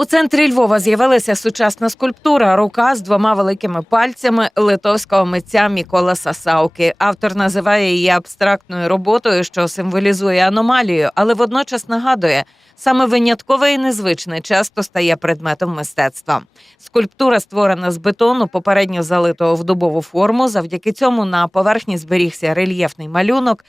У центрі Львова з'явилася сучасна скульптура рука з двома великими пальцями литовського митця Мікола Сасауки. Автор називає її абстрактною роботою, що символізує аномалію, але водночас нагадує, саме виняткове і незвичне часто стає предметом мистецтва. Скульптура створена з бетону, попередньо залитого в дубову форму. Завдяки цьому на поверхні зберігся рельєфний малюнок.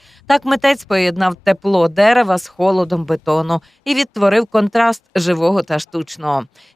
Так митець поєднав тепло дерева з холодом бетону і відтворив контраст живого та штучного.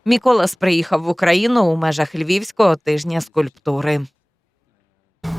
Міколас приїхав в Україну у межах Львівського тижня скульптури.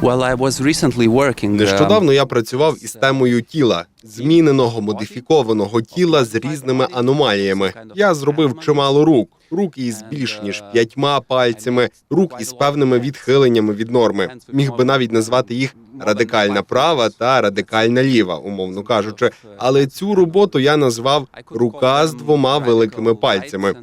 Well, I was recently working. um, Нещодавно я працював із темою тіла, зміненого модифікованого тіла з різними аномаліями. Я зробив чимало рук, рук із більш ніж п'ятьма пальцями, рук із певними відхиленнями від норми. Міг би навіть назвати їх радикальна права та радикальна ліва, умовно кажучи. Але цю роботу я назвав рука з двома великими пальцями.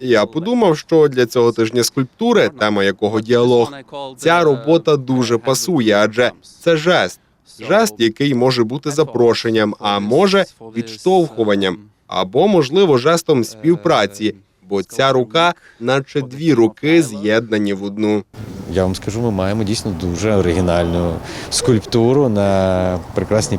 Я подумав, що для цього тижня скульптури, тема якого діалог, ця робота дуже пасує, адже це жест. Жест, який може бути запрошенням, а може відштовхуванням, або можливо жестом співпраці, бо ця рука, наче дві руки, з'єднані в одну. Я вам скажу, ми маємо дійсно дуже оригінальну скульптуру на прекрасній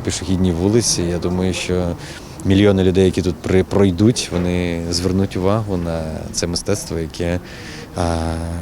пішохідній вулиці. Я думаю, що мільйони людей, які тут пройдуть, вони звернуть увагу на це мистецтво, яке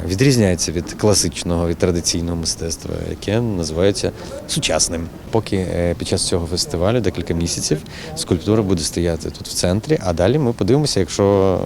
відрізняється від класичного, від традиційного мистецтва, яке називається сучасним. Поки е, під час цього фестивалю декілька місяців скульптура буде стояти тут в центрі, а далі ми подивимося, якщо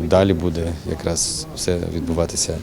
е, далі буде якраз все відбуватися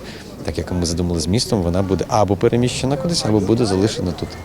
так, як ми задумали з містом, вона буде або переміщена кудись, або буде залишена тут.